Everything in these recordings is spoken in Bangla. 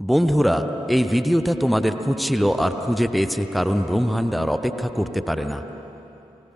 বন্ধুরা, এই ভিডিওটা তোমাদের খুঁজছিল আর খুঁজে পেয়েছে কারণ ব্রহ্মাণ্ড আর অপেক্ষা করতে পারে না।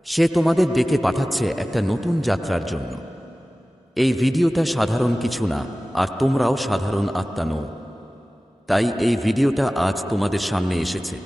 সে তোমাদের ডেকে পাঠাচ্ছে একটা নতুন যাত্রার জন্য। এই ভিডিওটা সাধারণ কিছু না, আর তোমরাও সাধারণ আত্মা নও। তাই এই ভিডিওটা আজ তোমাদের সামনে এসেছে।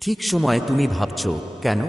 ঠিক সময়ে তুমি ভাবছ, কেন?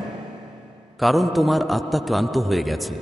কারণ তোমার আত্মা ক্লান্ত হয়ে গেছে।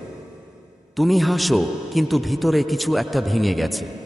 তুমি হাসো, কিন্তু ভিতরে কিছু একটা ভেঙে গেছে।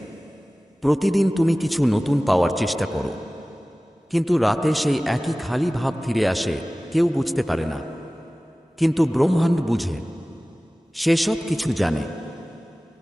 প্রতিদিন তুমি কিছু নতুন পাওয়ার চেষ্টা করো। কিন্তু রাতে সেই একই খালি ভাব ফিরে আসে, কেউ বুঝতে পারে না। কিন্তু ব্রহ্মাণ্ড বুঝে। সেসব কিছু জানে।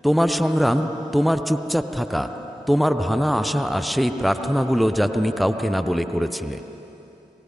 তোমার সংগ্রাম, তোমার চুপচাপ থাকা, তোমার ভাঙা আশা আর সেই প্রার্থনাগুলো যা তুমি কাউকে না বলে করেছিলে।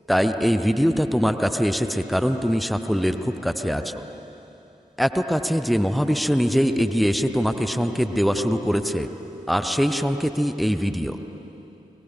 তাই এই ভিডিওটা তোমার কাছে এসেছে কারণ তুমি সাফল্যের খুব কাছে আছো। এত কাছে যে মহাবিশ্ব নিজেই এগিয়ে এসে তোমাকে সংকেত দেওয়া শুরু করেছে আর সেই সংকেতই এই ভিডিও।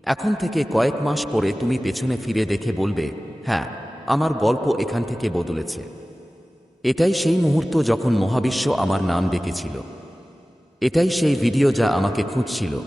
এখন থেকে কয়েক মাস পরে তুমি পেছনে ফিরে দেখে বলবে হ্যাঁ আমার গল্প এখান থেকে বদলেছে। এটাই সেই মুহূর্ত যখন মহাবিশ্ব আমার নাম ডেকেছিল। এটাই সেই ভিডিও যা আমাকে খুঁজছিল।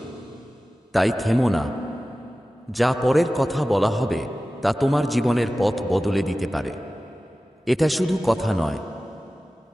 তাই থেমো না। যা পরের কথা বলা হবে, তা তোমার জীবনের পথ বদলে দিতে পারে। এটা শুধু কথা নয়।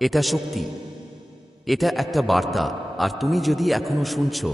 এটা শক্তি। এটা একটা বার্তা। আর তুমি যদি এখনও শুনছ,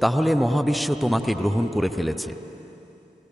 তাহলে মহাবিশ্ব তোমাকে গ্রহণ করে ফেলেছে।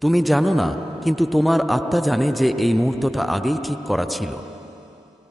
তুমি জানো না, কিন্তু তোমার আত্মা জানে যে এই মুহূর্তটা আগেই ঠিক করা ছিল।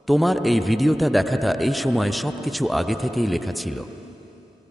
তোমার এই ভিডিওটা দেখাটা এই সময়ে সবকিছু আগে থেকেই লেখা ছিল।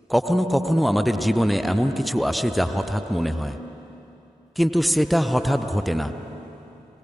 কখনো কখনো আমাদের জীবনে এমন কিছু আসে যা হঠাৎ মনে হয়। কিন্তু সেটা হঠাৎ ঘটে না।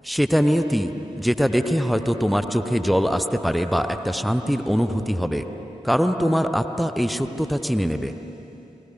সেটা নিয়তি, যেটা দেখে হয়তো তোমার চোখে জল আসতে পারে বা একটা শান্তির অনুভূতি হবে। কারণ তোমার আত্মা এই সত্যতা চিনে নেবে।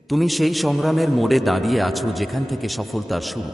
তুমি সেই সংগ্রামের মোড়ে দাঁড়িয়ে আছো যেখান থেকে সফলতার শুরু।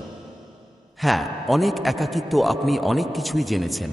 হ্যাঁ অনেক একাকিত্ব আপনি অনেক কিছুই জেনেছেন।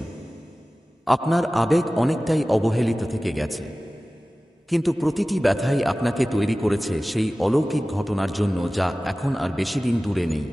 আপনার আবেগ অনেকটাই অবহেলিত থেকে গেছে। কিন্তু প্রতিটি ব্যথাই আপনাকে তৈরি করেছে সেই অলৌকিক ঘটনার জন্য যা এখন আর বেশি দিন দূরে নেই।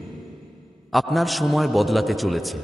আপনার সময় বদলাতে চলেছে।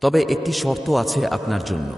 তবে একটি শর্ত আছে আপনার জন্য।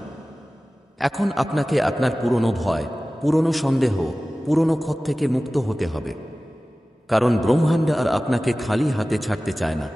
এখন আপনাকে আপনার পুরনো ভয় পুরনো সন্দেহ, পুরনো ক্ষত থেকে মুক্ত হতে হবে। কারণ ব্রহ্মাণ্ড আর আপনাকে খালি হাতে ছাড়তে চায় না।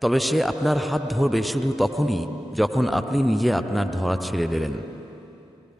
তবে সে আপনার হাত ধরবে শুধু তখনই যখন আপনি নিজে আপনার ধরা ছেড়ে দেবেন।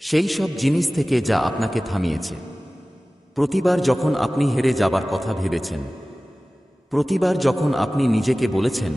সেই সব জিনিস থেকে যা আপনাকে থামিয়েছে। প্রতিবার যখন আপনি হেরে যাবার কথা ভেবেছেন, প্রতিবার যখন আপনি নিজেকে বলেছেন,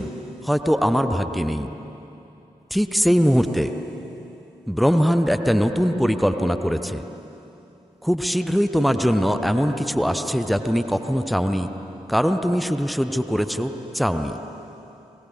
হয়তো আমার ভাগ্যে নেই। ঠিক সেই মুহূর্তে ব্রহ্মাণ্ড একটা নতুন পরিকল্পনা করেছে। খুব শীঘ্রই তোমার জন্য এমন কিছু আসছে যা তুমি কখনো চাওনি, কারণ তুমি শুধু সহ্য করেছ, চাওনি।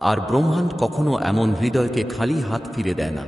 আর ব্রহ্মাণ্ড কখনো এমন হৃদয়কে খালি হাত ফিরে দেয় না।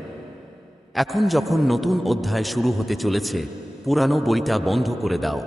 এখন যখন নতুন অধ্যায় শুরু হতে চলেছে, পুরানো বইটা বন্ধ করে দাও।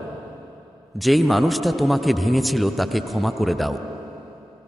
যেই মানুষটা তোমাকে ভেঙেছিল তাকে ক্ষমা করে দাও।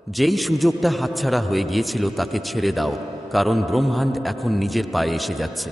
যেই সুযোগটা হাতছাড়া হয়ে গিয়েছিল তাকে ছেড়ে দাও, কারণ ব্রহ্মাণ্ড এখন নিজের পায়ে এসে যাচ্ছে।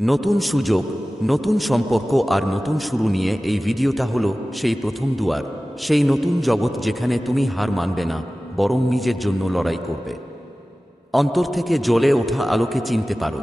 নতুন সুযোগ, নতুন সম্পর্ক আর নতুন শুরু নিয়ে এই ভিডিওটা হলো সেই প্রথম দুয়ার, সেই নতুন জগৎ যেখানে তুমি হার মানবে না, বরং নিজের জন্য লড়াই করবে। অন্তর থেকে জ্বলে ওঠা আলোকে চিনতে পারো।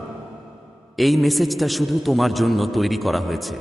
এই মেসেজটা শুধু তোমার জন্য তৈরি করা হয়েছে।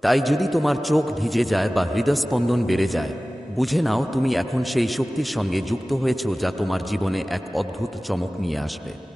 তাই যদি তোমার চোখ ভিজে যায় বা হৃদস্পন্দন বেড়ে যায়, বুঝে নাও তুমি এখন সেই শক্তির সঙ্গে যুক্ত হয়েছ যা তোমার জীবনে এক অদ্ভুত চমক নিয়ে আসবে।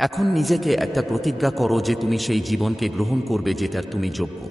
এখন নিজেকে একটা প্রতিজ্ঞা করো যে তুমি সেই জীবনকে গ্রহণ করবে যেটার তুমি যোগ্য।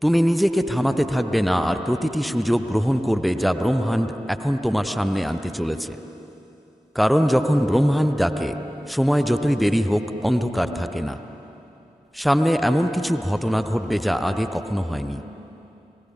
তুমি নিজেকে থামাতে থাকবে না আর প্রতিটি সুযোগ গ্রহণ করবে যা ব্রহ্মাণ্ড এখন তোমার সামনে আনতে চলেছে। কারণ যখন ব্রহ্মাণ্ড ডাকে, সময় যতই দেরি হোক অন্ধকার থাকে না। সামনে এমন কিছু ঘটনা ঘটবে যা আগে কখনো হয়নি।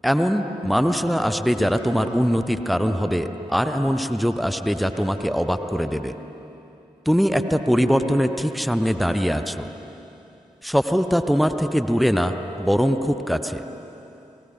এমন মানুষরা আসবে যারা তোমার উন্নতির কারণ হবে, আর এমন সুযোগ আসবে যা তোমাকে অবাক করে দেবে। তুমি একটা পরিবর্তনের ঠিক সামনে দাঁড়িয়ে আছো। সফলতা তোমার থেকে দূরে না, বরং খুব কাছে।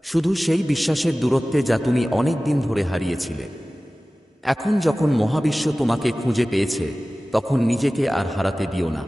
শুধু সেই বিশ্বাসের দূরত্বে যা তুমি অনেক দিন ধরে হারিয়েছিলে। এখন যখন মহাবিশ্ব তোমাকে খুঁজে পেয়েছে, তখন নিজেকে আর হারাতে দিও না।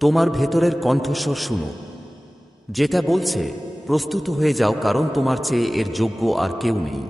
তোমার ভেতরের কণ্ঠস্বর শুনো। যেটা বলছে, প্রস্তুত হয়ে যাও কারণ তোমার চেয়ে এর যোগ্য আর কেউ নেই।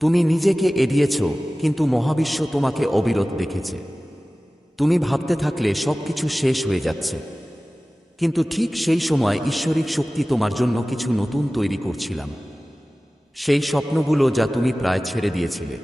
তুমি নিজেকে এড়িয়েছ, কিন্তু মহাবিশ্ব তোমাকে অবিরত দেখেছে। তুমি ভাবতে থাকলে সবকিছু শেষ হয়ে যাচ্ছে। কিন্তু ঠিক সেই সময় ঈশ্বরিক শক্তি তোমার জন্য কিছু নতুন তৈরি করছিলাম। সেই স্বপ্নগুলো যা তুমি প্রায় ছেড়ে দিয়েছিলে।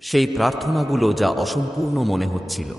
সেই প্রার্থনাগুলো যা অসম্পূর্ণ মনে হচ্ছিল।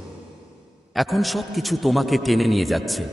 এখন সব কিছু তোমাকে টেনে নিয়ে যাচ্ছে।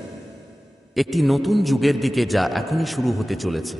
একটি নতুন যুগের দিকে যা এখনই শুরু হতে চলেছে।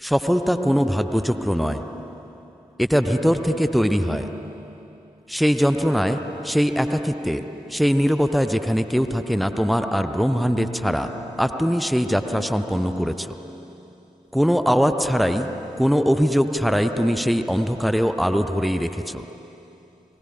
সফলতা কোনো ভাগ্যচক্র নয়। এটা ভিতর থেকে তৈরি হয়। সেই যন্ত্রণায়, সেই একাকিত্বে, সেই নীরবতায় যেখানে কেউ থাকে না তোমার আর ব্রহ্মাণ্ডের ছাড়া, আর তুমি সেই যাত্রা সম্পন্ন করেছ। কোনো আওয়াজ ছাড়াই, কোনো অভিযোগ ছাড়াই তুমি সেই অন্ধকারেও আলো ধরেই রেখেছ।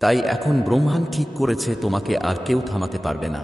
তাই এখন ব্রহ্মাণ্ড ঠিক করেছে তোমাকে আর কেউ থামাতে পারবে না।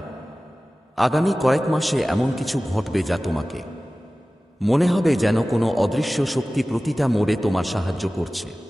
আগামী কয়েক মাসে এমন কিছু ঘটবে যা তোমাকে। মনে হবে যেন কোনো অদৃশ্য শক্তি প্রতিটা মোড়ে তোমার সাহায্য করছে।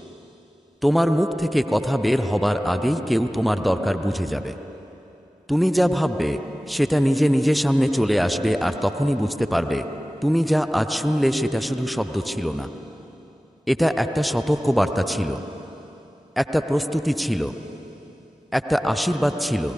তোমার মুখ থেকে কথা বের হবার আগেই কেউ তোমার দরকার বুঝে যাবে। তুমি যা ভাববে, সেটা নিজে নিজে সামনে চলে আসবে আর তখনই বুঝতে পারবে, তুমি যা আজ শুনলে সেটা শুধু শব্দ ছিল না। এটা একটা সতর্ক বার্তা ছিল। একটা প্রস্তুতি ছিল। একটা আশীর্বাদ ছিল।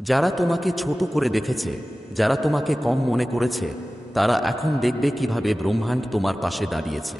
যারা তোমাকে ছোট করে দেখেছে, যারা তোমাকে কম মনে করেছে, তারা এখন দেখবে কীভাবে ব্রহ্মাণ্ড তোমার পাশে দাঁড়িয়েছে।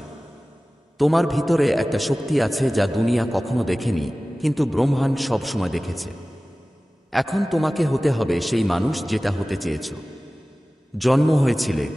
তোমার ভিতরে একটা শক্তি আছে যা দুনিয়া কখনো দেখেনি, কিন্তু ব্রহ্মাণ্ড সব সময় দেখেছে। এখন তোমাকে হতে হবে সেই মানুষ যেটা হতে চেয়েছ। জন্ম হয়েছিলে।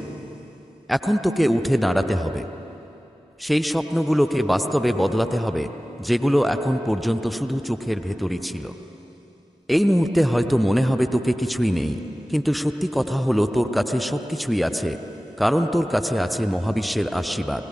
এখন তোকে উঠে দাঁড়াতে হবে। সেই স্বপ্নগুলোকে বাস্তবে বদলাতে হবে, যেগুলো এখন পর্যন্ত শুধু চোখের ভেতরই ছিল। এই মুহূর্তে হয়তো মনে হবে তোকে কিছুই নেই, কিন্তু সত্যি কথা হলো তোর কাছে সব কিছুই আছে, কারণ তোর কাছে আছে মহাবিশ্বের আশীর্বাদ।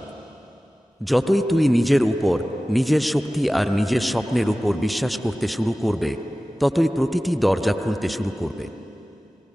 যতই তুই নিজের উপর, নিজের শক্তি আর নিজের স্বপ্নের উপর বিশ্বাস করতে শুরু করবে, ততই প্রতিটি দরজা খুলতে শুরু করবে।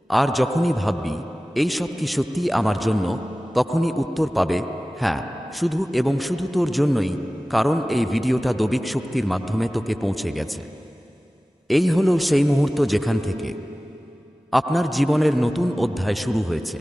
আর যখনই ভাববি, এই সব কি সত্যি আমার জন্য, তখনই উত্তর পাবে হ্যাঁ শুধু এবং শুধু তোর জন্যই, কারণ এই ভিডিওটা দবিক শক্তির মাধ্যমে তোকে পৌঁছে গেছে। এই হলো সেই মুহূর্ত যেখান থেকে আপনার জীবনের নতুন অধ্যায় শুরু হয়েছে।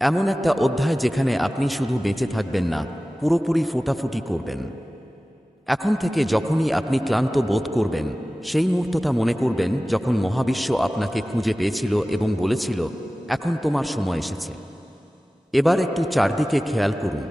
এমন একটা অধ্যায় যেখানে আপনি শুধু বেঁচে থাকবেন না পুরোপুরি ফোটাফুটি করবেন। এখন থেকে যখনই আপনি ক্লান্ত বোধ করবেন, সেই মুহূর্তটা মনে করবেন যখন মহাবিশ্ব আপনাকে খুঁজে পেয়েছিল এবং বলেছিল, এখন তোমার সময় এসেছে। এবার একটু চারদিকে খেয়াল করুন।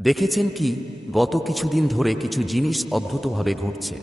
দেখেছেন কি, গত কিছুদিন ধরে কিছু জিনিস অদ্ভুতভাবে ঘটছে।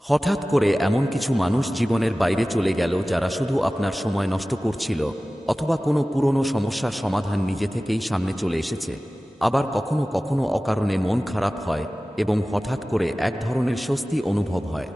হঠাৎ করে এমন কিছু মানুষ জীবনের বাইরে চলে গেল যারা শুধু আপনার সময় নষ্ট করছিল, অথবা কোনো পুরনো সমস্যার সমাধান নিজে থেকেই সামনে চলে এসেছে। আবার কখনো কখনো অকারণে মন খারাপ হয় এবং হঠাৎ করে এক ধরনের স্বস্তি অনুভব হয়।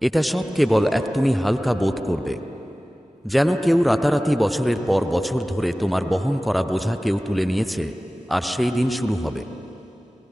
এটা সব কেবল এক তুমি হালকা বোধ করবে। যেন কেউ রাতারাতি বছরের পর বছর ধরে তোমার বহন করা বোঝা কেউ তুলে নিয়েছে, আর সেই দিন শুরু হবে।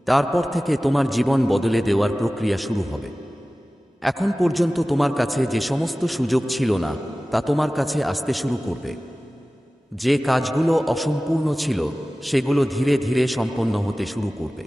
তারপর থেকে তোমার জীবন বদলে দেওয়ার প্রক্রিয়া শুরু হবে। এখন পর্যন্ত তোমার কাছে যে সমস্ত সুযোগ ছিল না, তা তোমার কাছে আসতে শুরু করবে। যে কাজগুলো অসম্পূর্ণ ছিল, সেগুলো ধীরে ধীরে সম্পন্ন হতে শুরু করবে।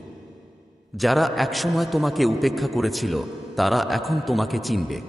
যারা একসময় তোমাকে উপেক্ষা করেছিল, তারা এখন তোমাকে চিনবে।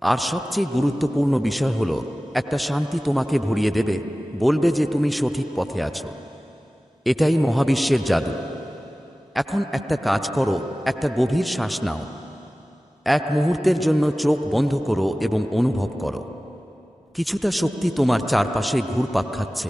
আর সবচেয়ে গুরুত্বপূর্ণ বিষয় হল, একটা শান্তি তোমাকে ভরিয়ে দেবে, বলবে যে তুমি সঠিক পথে আছো। এটাই মহাবিশ্বের জাদু। এখন একটা কাজ করো, একটা গভীর শ্বাস নাও। এক মুহূর্তের জন্য চোখ বন্ধ করো এবং অনুভব করো। কিছুটা শক্তি তোমার চারপাশে ঘুরপাক খাচ্ছে।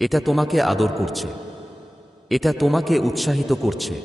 এটা তোমাকে আদর করছে। এটা তোমাকে উৎসাহিত করছে।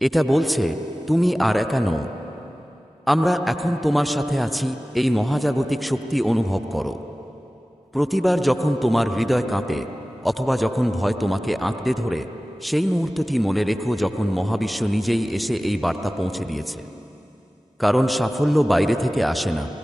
এটা বলছে, তুমি আর একা নও। আমরা এখন তোমার সাথে আছি, এই মহাজাগতিক শক্তি অনুভব করো। প্রতিবার যখন তোমার হৃদয় কাঁপে, অথবা যখন ভয় তোমাকে আঁকড়ে ধরে, সেই মুহূর্তটি মনে রেখো যখন মহাবিশ্ব নিজেই এসে এই বার্তা পৌঁছে দিয়েছে। কারণ সাফল্য বাইরে থেকে আসে না।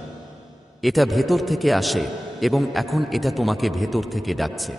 এটা ভেতর থেকে আসে এবং এখন এটা তোমাকে ভেতর থেকে ডাকছে।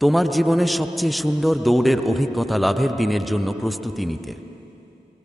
তোমার জীবনের সবচেয়ে সুন্দর দৌড়ের অভিজ্ঞতা লাভের দিনের জন্য প্রস্তুতি নিতে।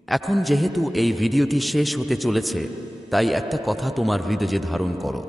এখন যেহেতু এই ভিডিওটি শেষ হতে চলেছে, তাই একটা কথা তোমার হৃদয়ে ধারণ করো।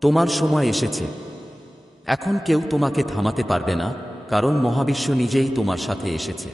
তোমার সময় এসেছে। এখন কেউ তোমাকে থামাতে পারবে না, কারণ মহাবিশ্ব নিজেই তোমার সাথে এসেছে।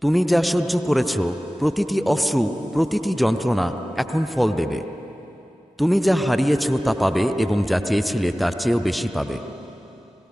তুমি যা সহ্য করেছ, প্রতিটি অশ্রু, প্রতিটি যন্ত্রণা এখন ফল দেবে। তুমি যা হারিয়েছ তা পাবে এবং যা চেয়েছিলে তার চেয়েও বেশি পাবে।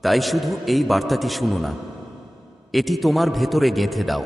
তাই শুধু এই বার্তাটি শুনো না। এটি তোমার ভেতরে গেঁথে দাও।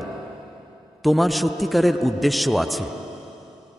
তোমার সত্যিকারের উদ্দেশ্য আছে।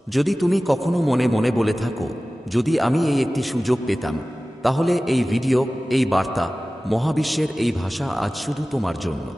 যদি তুমি কখনো মনে মনে বলে থাকো, যদি আমি এই একটি সুযোগ পেতাম, তাহলে এই ভিডিও, এই বার্তা, মহাবিশ্বের এই ভাষা আজ শুধু তোমার জন্য।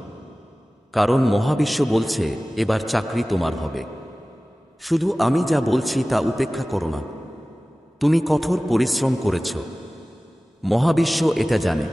কারণ মহাবিশ্ব বলছে, এবার চাকরি তোমার হবে। শুধু আমি যা বলছি তা উপেক্ষা করো না। তুমি কঠোর পরিশ্রম করেছ। মহাবিশ্ব এটা জানে।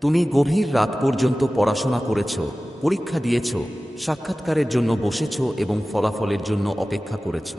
তুমি গভীর রাত পর্যন্ত পড়াশোনা করেছ, পরীক্ষা দিয়েছ, সাক্ষাৎকারের জন্য বসেছ এবং ফলাফলের জন্য অপেক্ষা করেছ।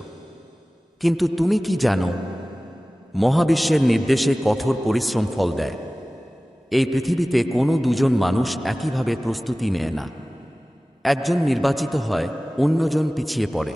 কিন্তু তুমি কি জানো? মহাবিশ্বের নির্দেশে কঠোর পরিশ্রম ফল দেয়। এই পৃথিবীতে কোনো দুজন মানুষ একইভাবে প্রস্তুতি নেয় না। একজন নির্বাচিত হয়, অন্যজন পিছিয়ে পড়ে।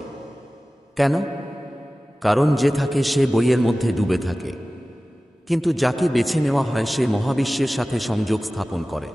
কেন? কারণ যে থাকে সে বইয়ের মধ্যে ডুবে থাকে। কিন্তু যাকে বেছে নেওয়া হয় সে মহাবিশ্বের সাথে সংযোগ স্থাপন করে।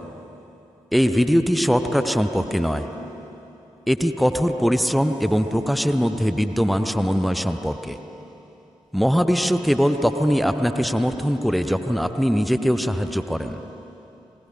এই ভিডিওটি শর্টকাট সম্পর্কে নয়। এটি কঠোর পরিশ্রম এবং প্রকাশের মধ্যে বিদ্যমান সমন্বয় সম্পর্কে। মহাবিশ্ব কেবল তখনই আপনাকে সমর্থন করে যখন আপনি নিজেকেও সাহায্য করেন।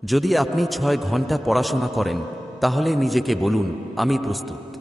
যদি আপনি ছয় ঘণ্টা পড়াশোনা করেন, তাহলে নিজেকে বলুন, আমি প্রস্তুত।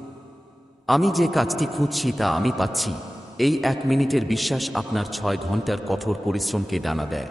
আমি যে কাজটি খুঁজছি তা আমি পাচ্ছি। এই এক মিনিটের বিশ্বাস আপনার ছয় ঘণ্টার কঠোর পরিশ্রমকে ডানা দেয়।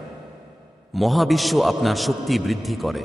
মহাবিশ্ব আপনার শক্তি বৃদ্ধি করে।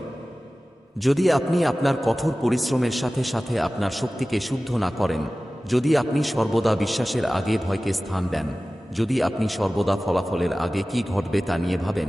যদি আপনি আপনার কঠোর পরিশ্রমের সাথে সাথে আপনার শক্তিকে শুদ্ধ না করেন, যদি আপনি সর্বদা বিশ্বাসের আগে ভয়কে স্থান দেন, যদি আপনি সর্বদা ফলাফলের আগে কি ঘটবে তা নিয়ে ভাবেন,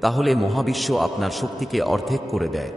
তাহলে মহাবিশ্ব আপনার শক্তিকে অর্ধেক করে দেয়।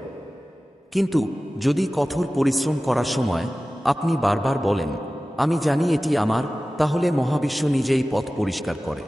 কিন্তু যদি কঠোর পরিশ্রম করার সময় আপনি বারবার বলেন, আমি জানি এটি আমার তাহলে মহাবিশ্ব নিজেই পথ পরিষ্কার করে।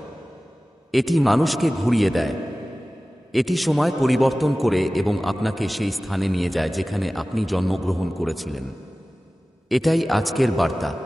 এটি মানুষকে ঘুরিয়ে দেয়। এটি সময় পরিবর্তন করে এবং আপনাকে সেই স্থানে নিয়ে যায় যেখানে আপনি জন্মগ্রহণ করেছিলেন। এটাই আজকের বার্তা।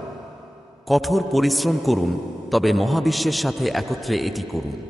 কঠোর পরিশ্রম করুন, তবে মহাবিশ্বের সাথে একত্রে এটি করুন।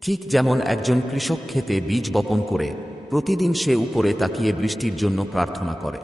ঠিক যেমন একজন কৃষক খেতে বীজ বপন করে, প্রতিদিন সে উপরে তাকিয়ে বৃষ্টির জন্য প্রার্থনা করে।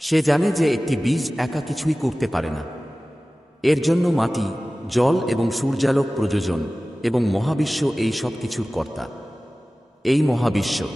সে জানে যে একটি বীজ একা কিছুই করতে পারে না। এর জন্য মাটি, জল এবং সূর্যালোক প্রযোজন এবং মহাবিশ্ব এই সব কিছুর কর্তা। এই মহাবিশ্ব,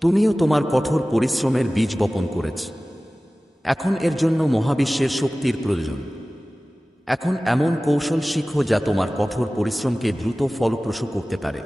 তুমিও তোমার কঠোর পরিশ্রমের বীজ বপন করেছ। এখন এর জন্য মহাবিশ্বের শক্তির প্রয়োজন। এখন এমন কৌশল শিখো যা তোমার কঠোর পরিশ্রমকে দ্রুত ফলপ্রসূ করতে পারে।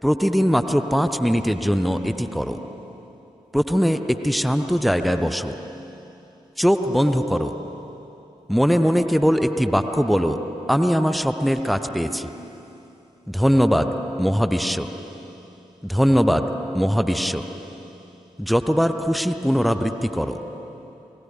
প্রতিদিন মাত্র পাঁচ মিনিটের জন্য এটি করো। প্রথমে একটি শান্ত জায়গায় বসো। চোখ বন্ধ করো। মনে মনে কেবল একটি বাক্য বলো, আমি আমার স্বপ্নের কাজ পেয়েছি। ধন্যবাদ, মহাবিশ্ব। ধন্যবাদ, মহাবিশ্ব। যতবার খুশি পুনরাবৃত্তি করো।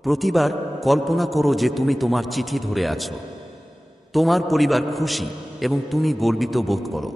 প্রতিবার কল্পনা করো যে তুমি তোমার চিঠি ধরে আছো। তোমার পরিবার খুশি এবং তুমি গর্বিত বোধ করো।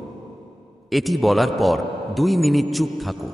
এটি বলার পর দুই মিনিট চুপ থাকো।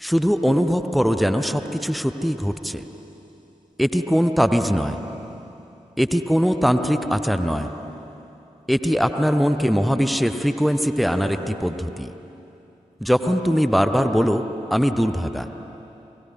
শুধু অনুভব করো যেন সবকিছু সত্যিই ঘটছে। এটি কোন তাবিজ নয়। এটি কোনো তান্ত্রিক আচার নয়। এটি আপনার মনকে মহাবিশ্বের ফ্রিকোয়েন্সিতে আনার একটি পদ্ধতি। যখন তুমি বারবার বলো, আমি দুর্ভাগা।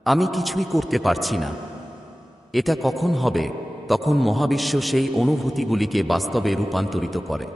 আমি কিছুই করতে পারছি না। এটা কখন হবে? তখন মহাবিশ্ব সেই অনুভূতিগুলিকে বাস্তবে রূপান্তরিত করে।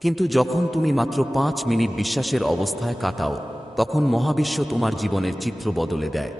কিন্তু যখন তুমি মাত্র পাঁচ মিনিট বিশ্বাসের অবস্থায় কাটাও, তখন মহাবিশ্ব তোমার জীবনের চিত্র বদলে দেয়।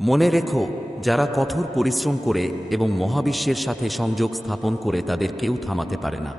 মনে রেখো যারা কঠোর পরিশ্রম করে এবং মহাবিশ্বের সাথে সংযোগ স্থাপন করে তাদের কেউ থামাতে পারে না।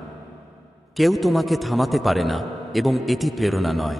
কেউ তোমাকে থামাতে পারে না এবং এটি প্রেরণা নয়।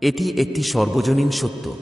এটি একটি সর্বজনীন সত্য।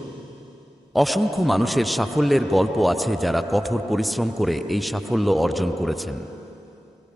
অসংখ্য মানুষের সাফল্যের গল্প আছে যারা কঠোর পরিশ্রম করে এই সাফল্য অর্জন করেছেন।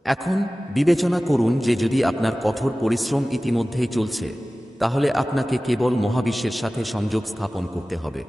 এখন বিবেচনা করুন যে যদি আপনার কঠোর পরিশ্রম ইতিমধ্যেই চলছে, তাহলে আপনাকে কেবল মহাবিশ্বের সাথে সংযোগ স্থাপন করতে হবে।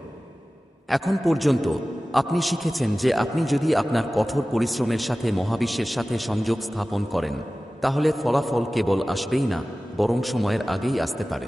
এখন পর্যন্ত, আপনি শিখেছেন যে আপনি যদি আপনার কঠোর পরিশ্রমের সাথে মহাবিশ্বের সাথে সংযোগ স্থাপন করেন, তাহলে ফলাফল কেবল আসবেই না, বরং সময়ের আগেই আসতে পারে।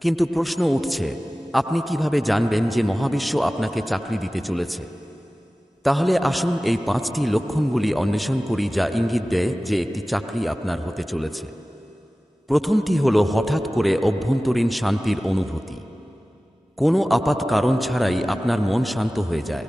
কিন্তু প্রশ্ন উঠছে, আপনি কীভাবে জানবেন যে মহাবিশ্ব আপনাকে চাকরি দিতে চলেছে? তাহলে আসুন এই পাঁচটি লক্ষণগুলি অন্বেষণ করি যা ইঙ্গিত দেয় যে একটি চাকরি আপনার হতে চলেছে। প্রথমটি হল হঠাৎ করে অভ্যন্তরীণ শান্তির অনুভূতি। কোনো আপাত কারণ ছাড়াই আপনার মন শান্ত হয়ে যায়।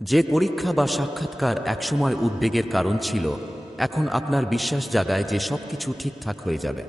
যে পরীক্ষা বা সাক্ষাৎকার একসময় উদ্বেগের কারণ ছিল, এখন আপনার বিশ্বাস জাগায় যে সবকিছু ঠিকঠাক হয়ে যাবে।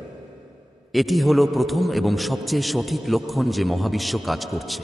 এটি হল প্রথম এবং সবচেয়ে সঠিক লক্ষণ যে মহাবিশ্ব কাজ করছে।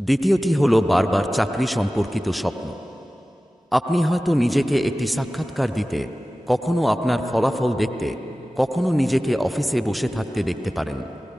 দ্বিতীয়টি হল বারবার চাকরি সম্পর্কিত স্বপ্ন। আপনি হয়তো নিজেকে একটি সাক্ষাৎকার দিতে, কখনো আপনার ফলাফল দেখতে, কখনো নিজেকে অফিসে বসে থাকতে দেখতে পারেন।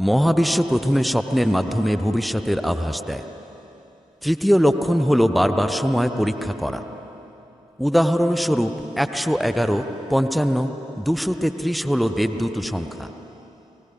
মহাবিশ্ব প্রথমে স্বপ্নের মাধ্যমে ভবিষ্যতের আভাস দেয়। তৃতীয় লক্ষণ হল বারবার সময় পরীক্ষা করা। উদাহরণস্বরূপ, একশো এগারো, পঞ্চান্ন, দুশো তেত্রিশ হল দেবদূত সংখ্যা।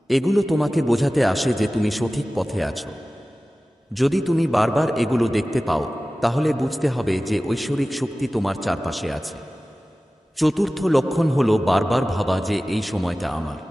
এগুলো তোমাকে বোঝাতে আসে যে তুমি সঠিক পথে আছো। যদি তুমি বারবার এগুলো দেখতে পাও, তাহলে বুঝতে হবে যে ঐশ্বরিক শক্তি তোমার চারপাশে আছে। চতুর্থ লক্ষণ হল বারবার ভাবা যে এই সময়টা আমার।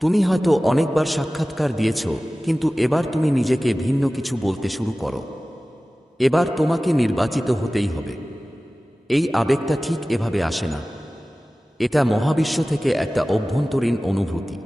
তুমি হয়তো অনেকবার সাক্ষাৎকার দিয়েছ, কিন্তু এবার তুমি নিজেকে ভিন্ন কিছু বলতে শুরু করো। এবার তোমাকে নির্বাচিত হতেই হবে। এই আবেগটা ঠিক এভাবে আসে না। এটা মহাবিশ্ব থেকে একটা অভ্যন্তরীণ অনুভূতি।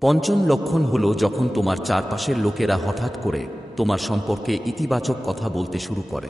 পঞ্চম লক্ষণ হল যখন তোমার চারপাশের লোকেরা হঠাৎ করে তোমার সম্পর্কে ইতিবাচক কথা বলতে শুরু করে।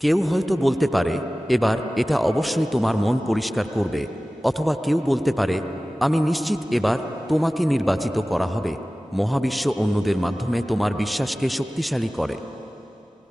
কেউ হয়তো বলতে পারে, এবার এটা অবশ্যই তোমার মন পরিষ্কার করবে, অথবা কেউ বলতে পারে আমি নিশ্চিত এবার তোমাকে নির্বাচিত করা হবে। মহাবিশ্ব অন্যদের মাধ্যমে তোমার বিশ্বাসকে শক্তিশালী করে।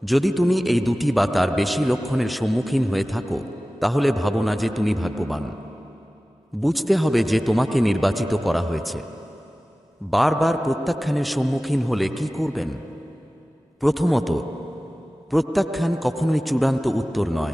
যদি তুমি এই দুটি বা তার বেশি লক্ষণের সম্মুখীন হয়ে থাকো, তাহলে ভাবো না যে তুমি ভাগ্যবান। বুঝতে হবে যে তোমাকে নির্বাচিত করা হয়েছে। বারবার প্রত্যাখ্যানের সম্মুখীন হলে কি করবেন? প্রথমত, প্রত্যাখ্যান কখনোই চূড়ান্ত উত্তর নয়।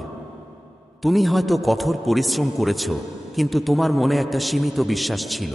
তুমি হয়তো কঠোর পরিশ্রম করেছ কিন্তু তোমার মনে একটা সীমিত বিশ্বাস ছিল।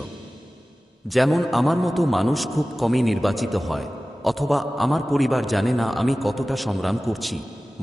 যেমন আমার মতো মানুষ খুব কমই নির্বাচিত হয়, অথবা আমার পরিবার জানে না আমি কতটা সংগ্রাম করছি।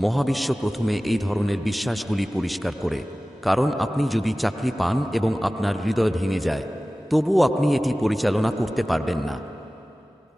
মহাবিশ্ব প্রথমে এই ধরনের বিশ্বাসগুলি পরিষ্কার করে, কারণ আপনি যদি চাকরি পান এবং আপনার হৃদয় ভেঙে যায়, তবুও আপনি এটি পরিচালনা করতে পারবেন না।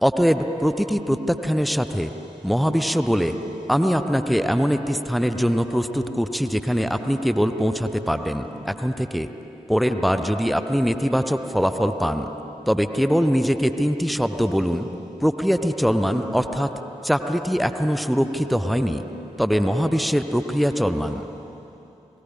অতএব প্রতিটি প্রত্যাখ্যানের সাথে মহাবিশ্ব বলে, আমি আপনাকে এমন একটি স্থানের জন্য প্রস্তুত করছি যেখানে আপনি কেবল পৌঁছাতে পারবেন, এখন থেকে পরের বার যদি আপনি নেতিবাচক ফলাফল পান, তবে কেবল নিজেকে তিনটি শব্দ বলুন, প্রক্রিয়াটি চলমান, অর্থাৎ চাকরিটি এখনও সুরক্ষিত হয়নি, তবে মহাবিশ্বের প্রক্রিয়া চলমান।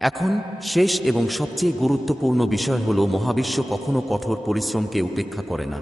এখন শেষ এবং সবচেয়ে গুরুত্বপূর্ণ বিষয় হল মহাবিশ্ব কখনো কঠোর পরিশ্রমকে উপেক্ষা করে না।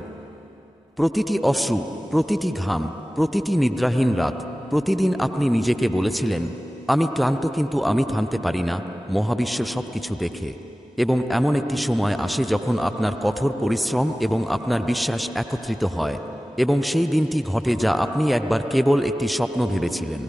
প্রতিটি অশ্রু, প্রতিটি ঘাম, প্রতিটি নিদ্রাহীন রাত, প্রতিদিন আপনি নিজেকে বলেছিলেন, আমি ক্লান্ত কিন্তু আমি থামতে পারি না, মহাবিশ্ব সবকিছু দেখে। এবং এমন একটি সময় আসে যখন আপনার কঠোর পরিশ্রম এবং আপনার বিশ্বাস একত্রিত হয়, এবং সেই দিনটি ঘটে যা আপনি একবার কেবল একটি স্বপ্ন ভেবেছিলেন।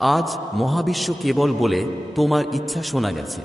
আজ মহাবিশ্ব কেবল বলে, তোমার ইচ্ছা শোনা গেছে।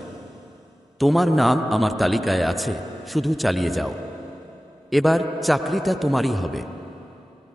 তোমার নাম আমার তালিকায় আছে, শুধু চালিয়ে যাও। এবার চাকরিটা তোমারই হবে।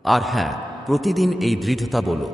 আর হ্যাঁ প্রতিদিন এই দৃঢ়তা বলো।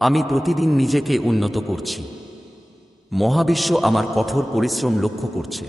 আমি প্রতিদিন নিজেকে উন্নত করছি। মহাবিশ্ব আমার কঠোর পরিশ্রম লক্ষ্য করছে।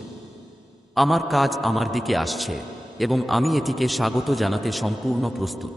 আমার কাজ আমার দিকে আসছে এবং আমি এটিকে স্বাগত জানাতে সম্পূর্ণ প্রস্তুত।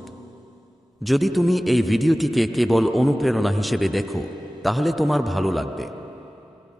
যদি তুমি এই ভিডিওটিকে কেবল অনুপ্রেরণা হিসেবে দেখো, তাহলে তোমার ভালো লাগবে।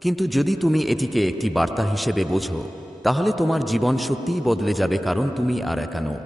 কিন্তু যদি তুমি এটিকে একটি বার্তা হিসেবে বোঝো, তাহলে তোমার জীবন সত্যিই বদলে যাবে কারণ তুমি আর একা নও।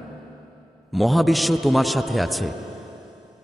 মহাবিশ্ব তোমার সাথে আছে।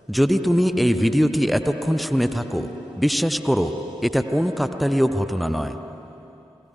যদি তুমি এই ভিডিওটি এতক্ষণ শুনে থাকো বিশ্বাস করো, এটা কোনো কাকতালীয় ঘটনা নয়।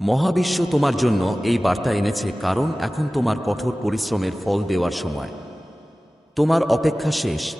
মহাবিশ্ব তোমার জন্য এই বার্তা এনেছে কারণ এখন তোমার কঠোর পরিশ্রমের ফল দেওয়ার সময়। তোমার অপেক্ষা শেষ।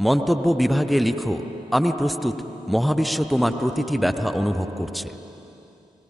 মন্তব্য বিভাগে লিখো, আমি প্রস্তুত, মহাবিশ্ব তোমার প্রতিটি ব্যথা অনুভব করছে।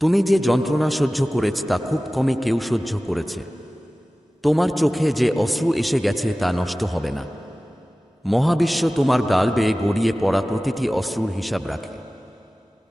তুমি যে যন্ত্রণা সহ্য করেছ তা খুব কমে কেউ সহ্য করেছে। তোমার চোখে যে অশ্রু এসে গেছে তা নষ্ট হবে না। মহাবিশ্ব তোমার গাল বেয়ে গড়িয়ে পড়া প্রতিটি অশ্রুর হিসাব রাখে।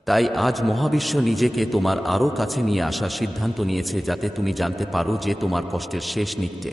তাই আজ মহাবিশ্ব নিজেকে তোমার আরও কাছে নিয়ে আসার সিদ্ধান্ত নিয়েছে যাতে তুমি জানতে পারো যে তোমার কষ্টের শেষ নিকটে।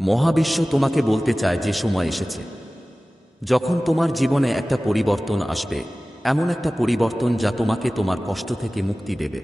মহাবিশ্ব তোমাকে বলতে চায় যে সময় এসেছে। যখন তোমার জীবনে একটা পরিবর্তন আসবে, এমন একটা পরিবর্তন যা তোমাকে তোমার কষ্ট থেকে মুক্তি দেবে।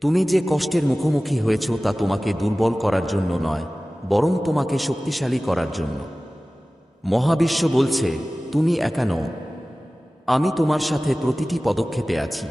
তুমি যে কষ্টের মুখোমুখি হয়েছ তা তোমাকে দুর্বল করার জন্য নয়, বরং তোমাকে শক্তিশালী করার জন্য। মহাবিশ্ব বলছে, তুমি একা নও। আমি তোমার সাথে প্রতিটি পদক্ষেপে আছি।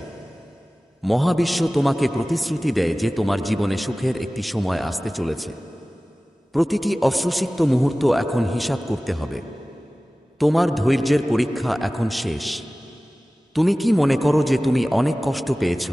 মহাবিশ্ব তোমাকে প্রতিশ্রুতি দেয় যে তোমার জীবনে সুখের একটি সময় আসতে চলেছে। প্রতিটি অশ্রুসিক্ত মুহূর্ত এখন হিসাব করতে হবে। তোমার ধৈর্যের পরীক্ষা এখন শেষ। তুমি কি মনে করো যে তুমি অনেক কষ্ট পেয়েছ?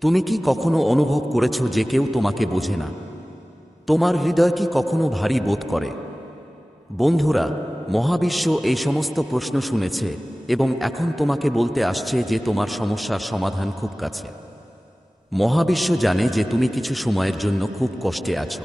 তুমি কি কখনো অনুভব করেছ যে কেউ তোমাকে বোঝে না? তোমার হৃদয় কি কখনো ভারী বোধ করে? বন্ধুরা, মহাবিশ্ব এই সমস্ত প্রশ্ন শুনেছে এবং এখন তোমাকে বলতে আসছে যে তোমার সমস্যার সমাধান খুব কাছে। মহাবিশ্ব জানে যে তুমি কিছু সময়ের জন্য খুব কষ্টে আছো।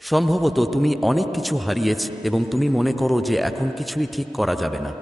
সম্ভবত তুমি অনেক কিছু হারিয়েছ এবং তুমি মনে করো যে এখন কিছুই ঠিক করা যাবে না।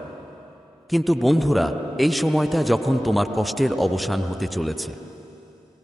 কিন্তু বন্ধুরা, এই সময়টা যখন তোমার কষ্টের অবসান হতে চলেছে,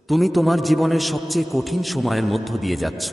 তুমি তোমার জীবনের সবচেয়ে কঠিন সময়ের মধ্য দিয়ে যাচ্ছ।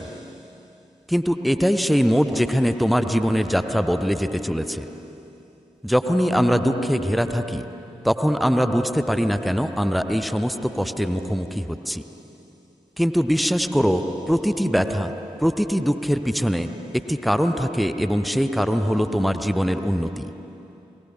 কিন্তু এটাই সেই মোড় যেখানে তোমার জীবনের যাত্রা বদলে যেতে চলেছে। যখনই আমরা দুঃখে ঘেরা থাকি, তখন আমরা বুঝতে পারি না কেন আমরা এই সমস্ত কষ্টের মুখোমুখি হচ্ছি। কিন্তু বিশ্বাস করো, প্রতিটি ব্যথা, প্রতিটি দুঃখের পিছনে একটি কারণ থাকে এবং সেই কারণ হলো তোমার জীবনের উন্নতি।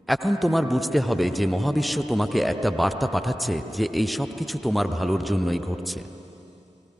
এখন তোমার বুঝতে হবে যে মহাবিশ্ব তোমাকে একটা বার্তা পাঠাচ্ছে যে এই সব কিছু তোমার ভালোর জন্যই ঘটছে।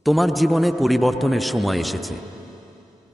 তোমার জীবনে পরিবর্তনের সময় এসেছে।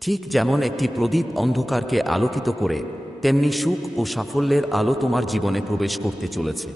ঠিক যেমন একটি প্রদীপ অন্ধকারকে আলোকিত করে, তেমনি সুখ ও সাফল্যের আলো তোমার জীবনে প্রবেশ করতে চলেছে।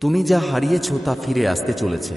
তুমি যা হারিয়েছ তা ফিরে আসতে চলেছে।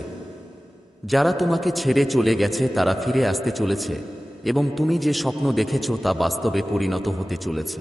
যারা তোমাকে ছেড়ে চলে গেছে, তারা ফিরে আসতে চলেছে, এবং তুমি যে স্বপ্ন দেখেছ তা বাস্তবে পরিণত হতে চলেছে।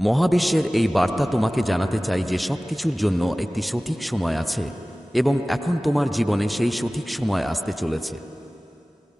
মহাবিশ্বের এই বার্তা তোমাকে জানাতে চাই যে সব কিছুর জন্য একটি সঠিক সময় আছে, এবং এখন তোমার জীবনে সেই সঠিক সময় আসতে চলেছে।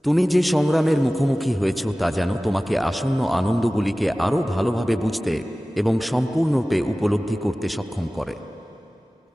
তুমি যে সংগ্রামের মুখোমুখি হয়েছ তা যেন তোমাকে আসন্ন আনন্দগুলিকে আরও ভালোভাবে বুঝতে এবং সম্পূর্ণরূপে উপলব্ধি করতে সক্ষম করে।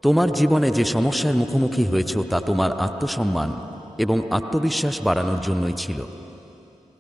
তোমার জীবনে যে সমস্যার মুখোমুখি হয়েছ তা তোমার আত্মসম্মান এবং আত্মবিশ্বাস বাড়ানোর জন্যই ছিল।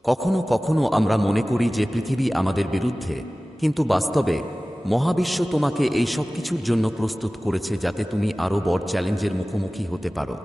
কখনো কখনো আমরা মনে করি যে পৃথিবী আমাদের বিরুদ্ধে, কিন্তু বাস্তবে মহাবিশ্ব তোমাকে এই সব কিছুর জন্য প্রস্তুত করেছে যাতে তুমি আরও বড় চ্যালেঞ্জের মুখোমুখি হতে পারো।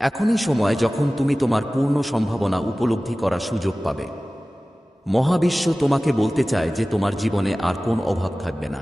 এখনই সময় যখন তুমি তোমার পূর্ণ সম্ভাবনা উপলব্ধি করার সুযোগ পাবে। মহাবিশ্ব তোমাকে বলতে চায় যে তোমার জীবনে আর কোন অভাব থাকবে না।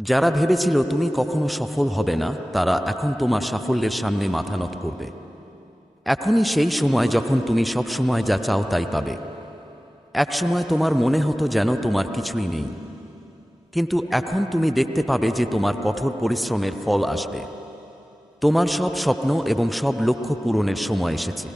যারা ভেবেছিল তুমি কখনো সফল হবে না, তারা এখন তোমার সাফল্যের সামনে মাথা নত করবে। এখনই সেই সময় যখন তুমি সব সময় যা চাও তাই পাবে। একসময় তোমার মনে হতো যেন তোমার কিছুই নেই। কিন্তু এখন তুমি দেখতে পাবে যে তোমার কঠোর পরিশ্রমের ফল আসবে। তোমার সব স্বপ্ন এবং সব লক্ষ্য পূরণের সময় এসেছে।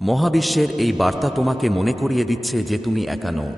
মহাবিশ্বের এই বার্তা তোমাকে মনে করিয়ে দিচ্ছে যে তুমি একা নও।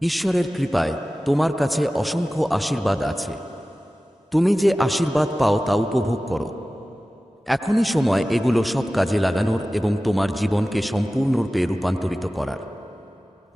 ঈশ্বরের কৃপায় তোমার কাছে অসংখ্য আশীর্বাদ আছে। তুমি যে আশীর্বাদ পাও তা উপভোগ করো। এখনই সময় এগুলো সব কাজে লাগানোর এবং তোমার জীবনকে সম্পূর্ণরূপে রূপান্তরিত করার।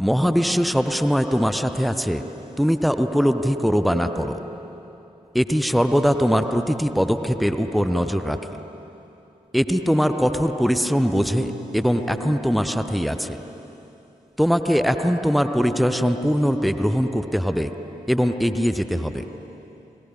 মহাবিশ্ব সবসময় তোমার সাথে আছে, তুমি তা উপলব্ধি করো বা না করো। এটি সর্বদা তোমার প্রতিটি পদক্ষেপের উপর নজর রাখে। এটি তোমার কঠোর পরিশ্রম বোঝে এবং এখন তোমার সাথেই আছে। তোমাকে এখন তোমার পরিচয় সম্পূর্ণরূপে গ্রহণ করতে হবে এবং এগিয়ে যেতে হবে।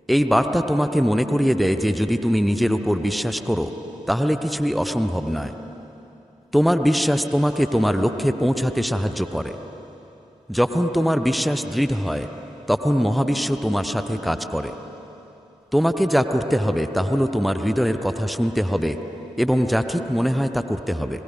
এই বার্তা তোমাকে মনে করিয়ে দেয় যে যদি তুমি নিজের উপর বিশ্বাস করো, তাহলে কিছুই অসম্ভব নয়। তোমার বিশ্বাস তোমাকে তোমার লক্ষ্যে পৌঁছাতে সাহায্য করে। যখন তোমার বিশ্বাস দৃঢ় হয়, তখন মহাবিশ্ব তোমার সাথে কাজ করে। তোমাকে যা করতে হবে তা হলো তোমার হৃদয়ের কথা শুনতে হবে এবং যা ঠিক মনে হয় তা করতে হবে।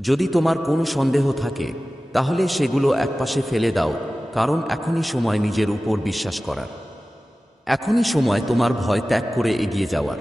যদি তোমার কোনো সন্দেহ থাকে, তাহলে সেগুলো একপাশে ফেলে দাও, কারণ এখনই সময় নিজের উপর বিশ্বাস করার। এখনই সময় তোমার ভয় ত্যাগ করে এগিয়ে যাওয়ার।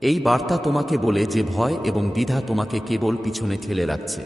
এই বার্তা তোমাকে বলে যে ভয় এবং দ্বিধা তোমাকে কেবল পিছনে ঠেলে রাখছে।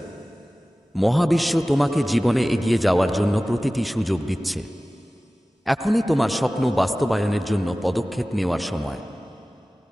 মহাবিশ্ব তোমাকে জীবনে এগিয়ে যাওয়ার জন্য প্রতিটি সুযোগ দিচ্ছে। এখনই তোমার স্বপ্ন বাস্তবায়নের জন্য পদক্ষেপ নেওয়ার সময়।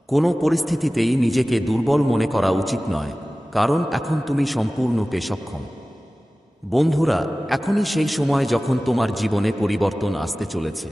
কোনো পরিস্থিতিতেই নিজেকে দুর্বল মনে করা উচিত নয়, কারণ এখন তুমি সম্পূর্ণরূপে সক্ষম। বন্ধুরা, এখনই সেই সময় যখন তোমার জীবনে পরিবর্তন আসতে চলেছে।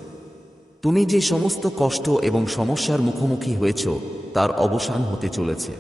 তুমি যে সমস্ত কষ্ট এবং সমস্যার মুখোমুখি হয়েছ, তার অবসান হতে চলেছে।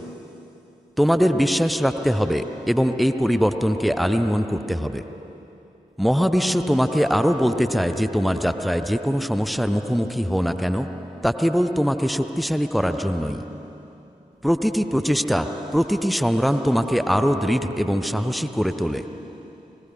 তোমাদের বিশ্বাস রাখতে হবে এবং এই পরিবর্তনকে আলিঙ্গন করতে হবে। মহাবিশ্ব তোমাকে আরও বলতে চায় যে তোমার যাত্রায় যে কোনো সমস্যার মুখোমুখি হও না কেন, তা কেবল তোমাকে শক্তিশালী করার জন্যই। প্রতিটি প্রচেষ্টা, প্রতিটি সংগ্রাম তোমাকে আরও দৃঢ় এবং সাহসী করে তোলে।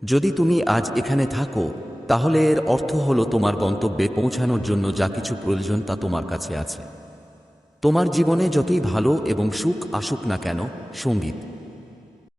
যদি তুমি আজ এখানে থাকো, তাহলে এর অর্থ হলো তোমার গন্তব্যে পৌঁছানোর জন্য যা কিছু প্রয়োজন তা তোমার কাছে আছে। তোমার জীবনে যতই ভালো এবং সুখ আসুক না কেন, সংগীত।